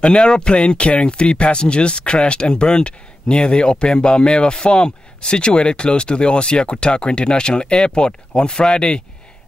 An aeroplane carrying three passengers crashed and burned near the Opembamewa farm, situated close to the Hosea Kutako International Airport on Friday.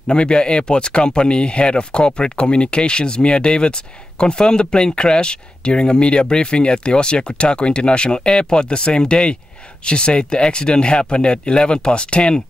Namibia Airports Company head of corporate communications, Mia Davids, confirmed the plane crash during a media briefing at the Hosea Kutako International Airport the same day. She said the accident happened at 11 past 10.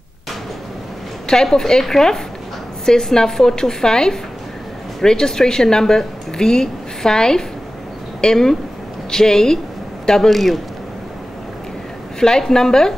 Type of aircraft Cessna 425, registration number V5 MJW. Flight number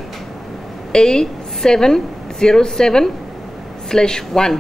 A707 slash 1.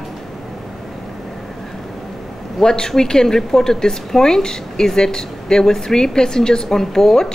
What we can report at this point is that there were three passengers on board.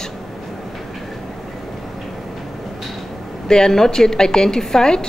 They are not yet identified,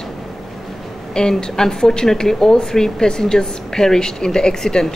and unfortunately, all three passengers perished in the accident.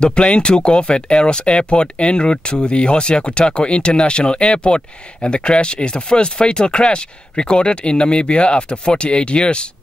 The plane took off at Eros Airport en route to the Hosea Kutako International Airport, and the crash is the first fatal crash recorded in Namibia after 48 years.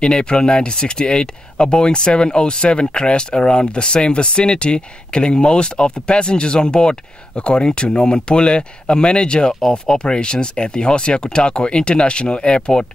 In April 1968, a Boeing 707 crashed around the same vicinity, killing most of the passengers on board, according to Norman Pule, a manager of operations at the Hosea Kutako International Airport.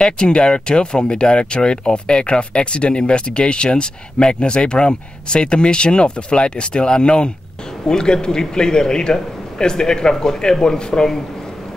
Acting Director from the Directorate of Aircraft Accident Investigations, Magnus Abraham, said the mission of the flight is still unknown. We'll get to replay the radar as the aircraft got airborne from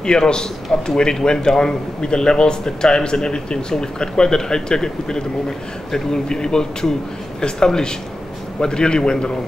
Eros up to where it went down with the levels, the times, and everything. So we've got quite that high tech equipment at the moment that will be able to establish what really went wrong.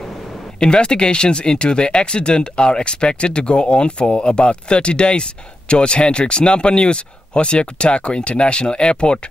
Investigations into the accident are expected to go on for about 30 days. George Hendricks, Nampa News, Hosea Kutako International Airport.